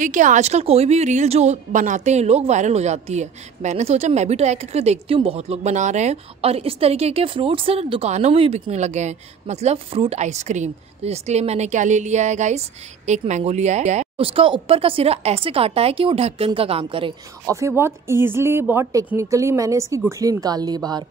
ये कि आजकल कोई भी रील जो बनाते हैं, लोग वायरल हो जाती है। मैंने सोचा, मैं भी ट्राई करके देखती हूँ, बहुत लोग बना रहे हैं। और इस तरीके के फ्रूट्स दुकानों में भी बिकने लगे हैं। मतलब फ्रूट आइसक्रीम। तो जिसके लिए मैंने क्या ले लिया है गाइस एक मैंगो लिया है। उसका ऊपर का सिरा ऐसे काटा है कि वो ढक्कन का काम करे। और फिर बहुत ईजिली बहुत टेक्निकली मैंने इसकी गुठली निकाल ली बाहर।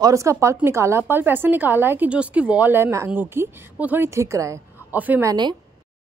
और उसका पल्प निकाला। पल्प ऐसे निकाला है कि जो उसकी वॉल है मैंगो की, वो थोड़ी थिक रहे। और फिर मैंने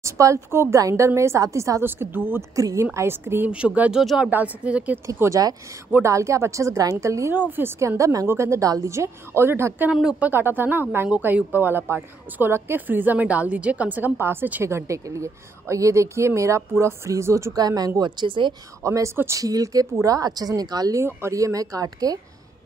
उस पल्प को ग्राइंडर में साथ ही साथ उसके दूध, क्रीम आइसक्रीम शुगर जो जो आप डाल सकते हैं कि थिक हो जाए, वो डाल के आप अच्छे से ग्राइंड कर लीजिए और फिर इसके अंदर मैंगो के अंदर डाल दीजिए। और जो ढक्कन हमने ऊपर काटा था ना मैंगो का ही ऊपर वाला पार्ट उसको रख के फ्रीज़र में डाल दीजिए कम से कम पाँच से छः घंटे के लिए। और ये देखिए, मेरा पूरा फ्रीज़ हो चुका है मैंगो अच्छे से और मैं इसको छील के पूरा अच्छे से निकाल ली और ये मैं काट के,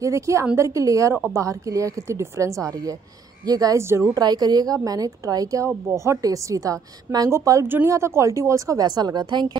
ये देखिए अंदर की लेयर और बाहर की लेयर कितनी डिफरेंस आ रही है। ये गाइस ज़रूर ट्राई करिएगा। मैंने ट्राई किया और बहुत टेस्टी था। मैंगो पल्प जो नहीं आता क्वालिटी वॉल्स का वैसा लग रहा थैंक यू